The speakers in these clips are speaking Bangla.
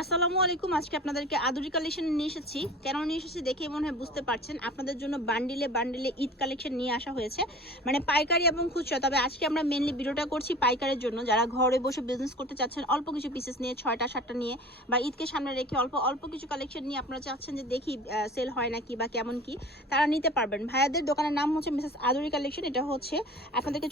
আসসালামু আলাইকুম, আজকে আপনাদেরকে আদুরি কালেকশন নিয়ে এসেছি। কেন নিয়ে এসেছি দেখে মনে হয় বুঝতে পারছেন, আপনাদের জন্য বান্ডিলে বান্ডিলে ঈদ কালেকশন নিয়ে আসা হয়েছে। মানে পাইকারি এবং খুচরা, তবে আজকে আমরা মেনলি ভিডিওটা করছি পাইকারের জন্য। যারা ঘরে বসে বিজনেস করতে চাচ্ছেন, অল্প কিছু পিসেস নিয়ে, ছয়টা, সাতটা নিয়ে, বা ঈদকে সামনে রেখে অল্প অল্প কিছু কালেকশন নিয়ে আপনারা চাচ্ছেন যে দেখি সেল হয় নাকি বা কেমন কি, তারা নিতে পারবেন। ভাইয়াদের দোকানের নাম হচ্ছে মিসেস আদুরি কালেকশন এটা হচ্ছে আপনাদেরকে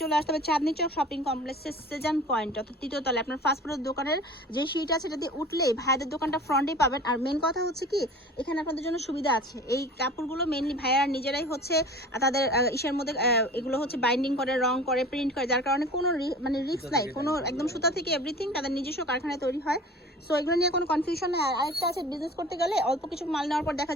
চলে আসতে হবে চাঁদনি চক শপিং কমপ্লেক্সের সেজান পয়েন্ট অর্থাৎ তৃতীয় তলায়। আপনার ফাস্ট ফুডের দোকানের যে সিট আছে সেটা দিয়ে উঠলেই ভাইয়াদের দোকানটা ফ্রন্টেই পাবেন। আর মেন কথা হচ্ছে কি এখানে আপনাদের জন্য সুবিধা আছে। এই কাপড়গুলো মেনলি ভাইয়ারা নিজেরাই হচ্ছে তাদের ইসের মধ্যে এগুলো হচ্ছে বাইন্ডিং করে রং করে প্রিন্ট করে যার কারণে কোনো মানে রিস্ক নাই। কোনো একদম সুতা থেকে এভরিথিং তাদের নিজস্ব কারখানায় তৈরি হয়। সো এগুলো নিয়ে কোনো কনফিউশন নেই। আর আরেকটা আছে বিজনেস করতে গেলে অল্প কিছু মাল নেওয়ার পর দেখা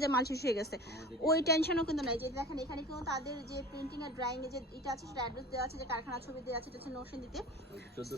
যায় মাল শেষ হয়ে গেছে। ওই টেনশনও কিন্তু নাই। যে দেখেন এখানে কেউ তাদের যে প্রিন্টিং আর ড্রয়িং এর যে এটা আছে সেটা অ্যাড্রেস দেওয়া আছে যে কারখানা ছবি দেওয়া আছে এটা হচ্ছে নোশন দিতে।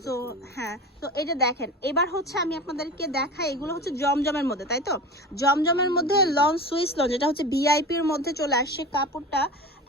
তো হ্যাঁ। তো যে দেখেন এবার হচ্ছে আমি আপনাদেরকে দেখাই এগুলো হচ্ছে জমজমের মধ্যে, তাই তো? জমজমের মধ্যে লঞ্চ সুইস লঞ্চ এটা হচ্ছে ভিআইপির মধ্যে চলে আসছে কাপড়টা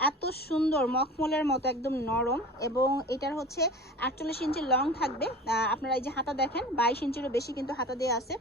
এত সুন্দর মখমলের মতো, একদম নরম এবং এটার হচ্ছে আটচল্লিশ ইঞ্চি লং থাকবে। আপনারা এই যে হাতা দেখেন, বাইশ ইঞ্চিরও বেশি কিন্তু হাতা দেওয়া আছে।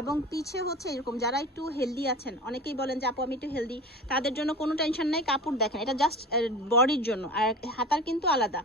এবং পিছে হচ্ছে এরকম, যারা একটু হেলদি আছেন, অনেকেই বলেন যে, আপু, আমি একটু হেলদি তাদের জন্য কোনো টেনশন নাই, কাপড় দেখেন, এটা জাস্ট বডির জন্য। আর হাতার কিন্তু আলাদা।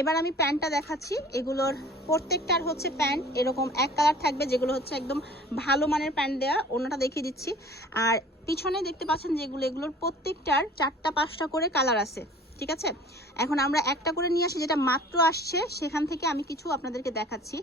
এবার আমি প্যান্টটা দেখাচ্ছি, এগুলোর প্রত্যেকটার হচ্ছে প্যান্ট এরকম এক কালার থাকবে, যেগুলো হচ্ছে একদম ভালো মানের প্যান্ট দেওয়া অন্যটা দেখিয়ে দিচ্ছি। আর পিছনে দেখতে পাচ্ছেন যেগুলো এগুলোর প্রত্যেকটার চারটা পাঁচটা করে কালার আছে ঠিক আছে? এখন আমরা একটা করে নিয়ে আসি যেটা মাত্র আসছে সেখান থেকে আমি কিছু আপনাদেরকে দেখাচ্ছি।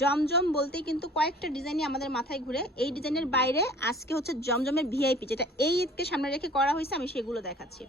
জমজম বলতেই কিন্তু কয়েকটা ডিজাইনই আমাদের মাথায় ঘুরে। এই ডিজাইনের বাইরে আজকে হচ্ছে জমজমের ভিআইপি যেটা এই ঈদকে সামনে রেখে করা হয়েছে আমি সেগুলো দেখাচ্ছি।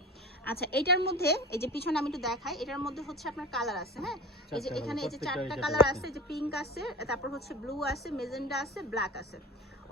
আচ্ছা এটার মধ্যে এই যে পিছনে আমি একটু দেখাই এটার মধ্যে হচ্ছে আপনার কালার আছে হ্যাঁ? এই যে এখানে এই যে চারটা কালার আছে যে পিঙ্ক আছে তারপর হচ্ছে ব্লু আছে মেজেন্ডা আছে ব্ল্যাক আছে।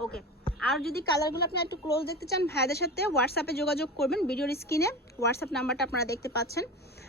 ওকে আর যদি কালারগুলো আপনি একটু ক্লোজ দেখতে চান, ভাইয়াদের সাথে হোয়াটসঅ্যাপে যোগাযোগ করবেন, ভিডিওর স্ক্রিনে হোয়াটসঅ্যাপ নাম্বারটা আপনারা দেখতে পাচ্ছেন।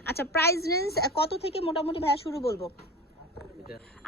আচ্ছা প্রাইস রেঞ্জ কত থেকে মোটামুটি ভাইয়া শুরু বলব?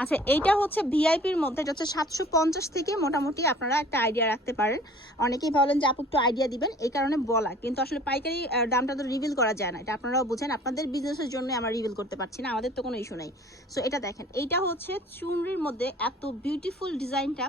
আচ্ছা এইটা হচ্ছে ভিআইপির মধ্যে হচ্ছে সাতশো পঞ্চাশ থেকে মোটামুটি আপনারা একটা আইডিয়া রাখতে পারেন। অনেকেই বলেন যে আপু একটু আইডিয়া দিবেন, এই কারণে বলা। কিন্তু আসলে পাইকারি দামটা তো রিভিল করা যায় না। এটা আপনারাও বুঝেন, আপনাদের বিজনেসের জন্য আমরা রিভিল করতে পারছি না, আমাদের তো কোনো ইস্যু নাই। সো এটা দেখেন, এইটা হচ্ছে চুনরির মধ্যে এত বিউটিফুল ডিজাইনটা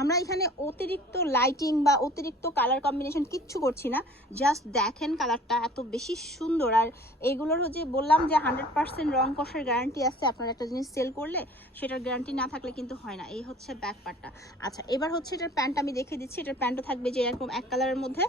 আমরা এখানে অতিরিক্ত লাইটিং বা অতিরিক্ত কালার কম্বিনেশন কিচ্ছু করছি না। জাস্ট দেখেন কালারটা এত বেশি সুন্দর। আর এইগুলোর হচ্ছে, বললাম যে হান্ড্রেড পার্সেন্ট রং কষার গ্যারান্টি আছে। আপনারা একটা জিনিস সেল করলে সেটার গ্যারান্টি না থাকলে কিন্তু হয় না। এই হচ্ছে ব্যাক পার্টটা আচ্ছা এবার হচ্ছে এটার প্যান্ট আমি দেখে দিচ্ছি। এটার প্যান্টও থাকবে যে এরকম এক কালারের মধ্যে।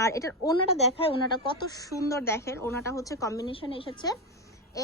আর এটার ওনাটা দেখায় ওনাটা কত সুন্দর দেখেন। ওনাটা হচ্ছে কম্বিনেশনে এসেছে।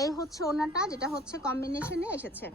এই হচ্ছে ওনাটা যেটা হচ্ছে কম্বিনেশনে এসেছে।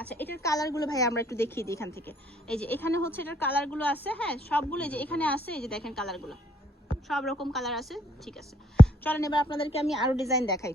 আচ্ছা এটার কালারগুলো ভাই আমরা একটু দেখিয়ে দিই এখান থেকে। এই যে, এখানে হচ্ছে এটার কালারগুলো আছে হ্যাঁ সবগুলো এই যে, এখানে আছে, এই যে দেখেন কালারগুলো সব রকম কালার আছে, ঠিক আছে। চলেন এবার আপনাদেরকে আমি আরও ডিজাইন দেখাই।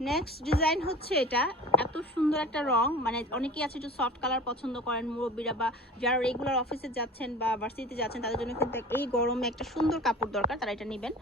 নেক্সট ডিজাইন হচ্ছে এটা। এত সুন্দর একটা রং। মানে অনেকেই আছে একটু সফট কালার পছন্দ করেন, মুরব্বীরা বা যারা রেগুলার অফিসে যাচ্ছেন বা ভার্সিটিতে যাচ্ছেন, তাদের জন্য কিন্তু এই গরমে একটা সুন্দর কাপড় দরকার, তারা এটা নেবেন।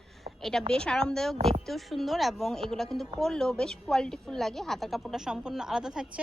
এটা বেশ আরামদায়ক, দেখতেও সুন্দর এবং এগুলো কিন্তু পরলেও বেশ কোয়ালিটিফুল লাগে। হাতার কাপড়টা সম্পূর্ণ আলাদা থাকছে।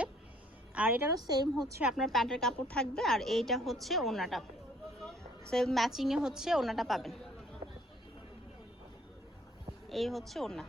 আর এটারও সেম হচ্ছে আপনার প্যান্টের কাপড় থাকবে আর এইটা হচ্ছে ওনাটা সেম ম্যাচিংয়ে হচ্ছে ওনাটা পাবেন। এই হচ্ছে ওনা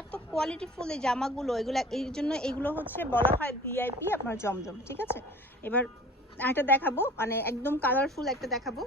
এত কোয়ালিটিফুল এই জামাগুলো, এগুলো এই জন্য এগুলো হচ্ছে বলা হয় ভিআইপি আপনার জমজম, ঠিক আছে? এবার একটা দেখাবো মানে একদম কালারফুল একটা দেখাবো।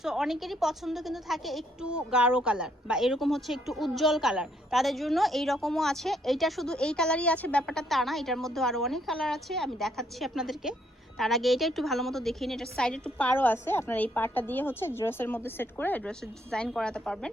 সো অনেকেরই পছন্দ কিন্তু থাকে একটু গাঢ় কালার বা এরকম হচ্ছে একটু উজ্জ্বল কালার তাদের জন্য এই রকমও আছে, এইটা শুধু এই কালারই আছে, ব্যাপারটা তা না, এটার মধ্যে আরও অনেক কালার আছে, আমি দেখাচ্ছি আপনাদেরকে। তার আগে এটা একটু ভালো মতো দেখিয়ে নিই, এটার সাইডে একটু পারও আছে, আপনার এই পারটা দিয়ে হচ্ছে ড্রেসের মধ্যে সেট করে ড্রেসের ডিজাইন করাতে পারবেন।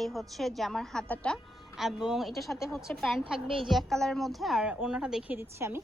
এই হচ্ছে জামার হাতাটা। এবং এটার সাথে হচ্ছে প্যান্ট থাকবে, এই যে এক কালারের মধ্যে, আর ওনাটা দেখিয়ে দিচ্ছি আমি।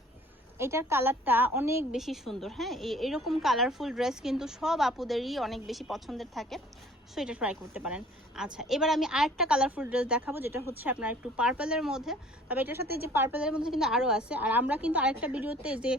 এটার কালারটা অনেক বেশি সুন্দর হ্যাঁ? এরকম কালারফুল ড্রেস কিন্তু সব আপুদেরই অনেক বেশি পছন্দের থাকে। সো এটা ট্রাই করতে পারেন। আচ্ছা এবার আমি আরেকটা কালারফুল ড্রেস দেখাবো, যেটা হচ্ছে আপনার একটু পার্পেলের মধ্যে। তবে এটার সাথে যে পার্পেলের মধ্যে কিন্তু আরও আছে। আর আমরা কিন্তু আরেকটা ভিডিওতে যে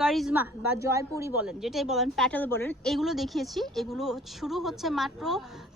কারিজমা বা জয়পুরি বলেন, যেটাই বলেন প্যাটেল বলেন, এগুলো দেখিয়েছি। এগুলো শুরু হচ্ছে মাত্র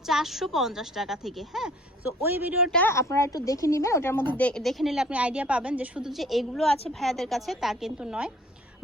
চারশো পঞ্চাশ টাকা থেকে হ্যাঁ? তো ওই ভিডিওটা আপনারা একটু দেখে নেবেন। ওটার মধ্যে দেখে নিলে আপনি আইডিয়া পাবেন যে শুধু যে এগুলো আছে ভাইয়াদের কাছে, তা কিন্তু নয়।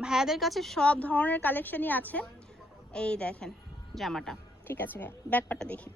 ভাইয়াদের কাছে সব ধরনের কালেকশনই আছে। এই দেখেন জামাটা। ঠিক আছে ভাইয়া ব্যাক পার্টটা দেখি।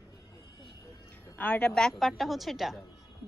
আর এটা ব্যাক পার্টটা হচ্ছে এটা,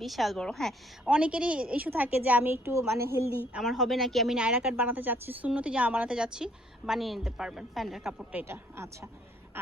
বিশাল বড় হ্যাঁ। অনেকেরই ইস্যু থাকে যে আমি একটু মানে হেলদি আমার হবে নাকি আমি নায়রা কাট বানাতে চাচ্ছি, সুন্নতি জামা বানাতে যাচ্ছি বানিয়ে নিতে পারবেন, প্যান্টের কাপড়টা এটা আচ্ছা।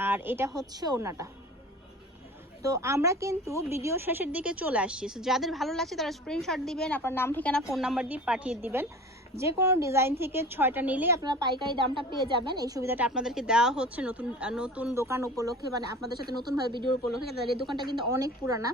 আর এটা হচ্ছে ওনাটা তো আমরা কিন্তু ভিডিও শেষের দিকে চলে আসছি। যাদের ভালো লাগছে তারা স্ক্রিনশট দিবেন, আপনার নাম, ঠিকানা ফোন নাম্বার দিয়ে পাঠিয়ে দিবেন। যে কোনো ডিজাইন থেকে ছয়টা নিলেই আপনারা পাইকারি দামটা পেয়ে যাবেন। এই সুবিধাটা আপনাদেরকে দেওয়া হচ্ছে নতুন নতুন দোকান উপলক্ষে মানে আপনাদের সাথে নতুনভাবে ভিডিও উপলক্ষে। তাদের এই দোকানটা কিন্তু অনেক পুরানা।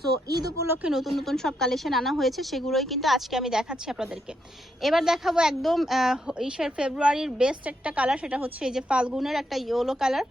সো ঈদ উপলক্ষে নতুন নতুন সব কালেকশন আনা হয়েছে, সেগুলোই কিন্তু আজকে আমি দেখাচ্ছি আপনাদেরকে। এবার দেখাবো একদম ইসের ফেব্রুয়ারির বেস্ট একটা কালার সেটা হচ্ছে এই যে ফাল্গুনের একটা ইয়েলো কালার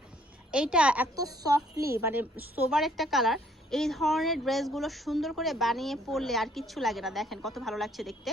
এইটা এত সফটলি মানে সোবার একটা কালার এই ধরনের ড্রেসগুলো সুন্দর করে বানিয়ে পরলে আর কিচ্ছু লাগে না। দেখেন কত ভালো লাগছে দেখতে।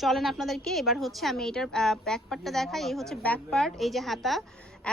চলেন আপনাদেরকে এবার হচ্ছে আমি এটার ব্যাক পার্টটা দেখাই। এই হচ্ছে ব্যাক পার্ট এই যে হাতা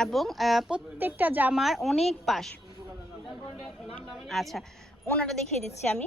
এবং প্রত্যেকটা জামার অনেক পাশ। আচ্ছা ওনাটা দেখিয়ে দিচ্ছি আমি।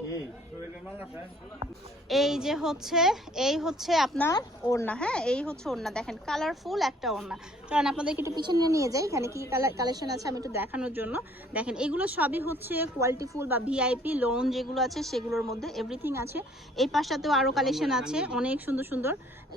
এই যে হচ্ছে এই হচ্ছে আপনার ওড়না হ্যাঁ? এই হচ্ছে ওড়না। দেখেন কালারফুল একটা ওড়না। কারণ আপনাদেরকে একটু পিছনে নিয়ে যাই। এখানে কি কালার কালেকশন আছে আমি একটু দেখানোর জন্য। দেখেন এগুলো সবই হচ্ছে কোয়ালিটিফুল বা ভিআইপি লোন যেগুলো আছে সেগুলোর মধ্যে এভরিথিং আছে। এই পাশটাতেও আরও কালেকশন আছে। অনেক সুন্দর সুন্দর।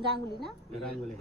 গাঙ্গুলি না?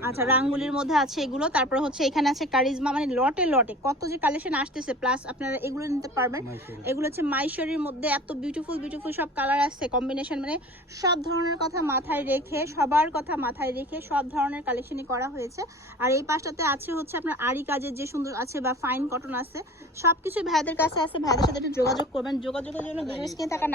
আচ্ছা রাঙ্গুলির মধ্যে আছে এগুলো। তারপর হচ্ছে এখানে আছে কারিজমা মানে লটে লটে। কত যে কালেকশন আসতেছে প্লাস আপনারা এগুলো নিতে পারবেন। এগুলো হচ্ছে মাইশরির মধ্যে এত বিউটিফুল বিউটিফুল সব কালার আসছে। কম্বিনেশন মানে সব ধরনের কথা মাথায় রেখে, সবার কথা মাথায় রেখে সব ধরনের কালেকশনই করা হয়েছে। আর এই পাশটাতে আছে হচ্ছে আপনার আরি কাজের যে সুন্দর আছে বা ফাইন কটন আছে সব কিছু ভাইদের কাছে আছে। ভাইদের সাথে একটু যোগাযোগ করবেন। যোগাযোগের জন্য ভিডিও স্ক্রিনে থাকা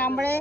নাম্বারে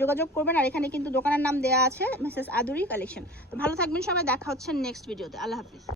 যোগাযোগ করবেন। আর এখানে কিন্তু দোকানের নাম দেওয়া আছে মিসেস আদুরি কালেকশন তো ভালো থাকবেন সবাই। দেখা হচ্ছে নেক্সট ভিডিওতে আল্লাহ হাফিজ।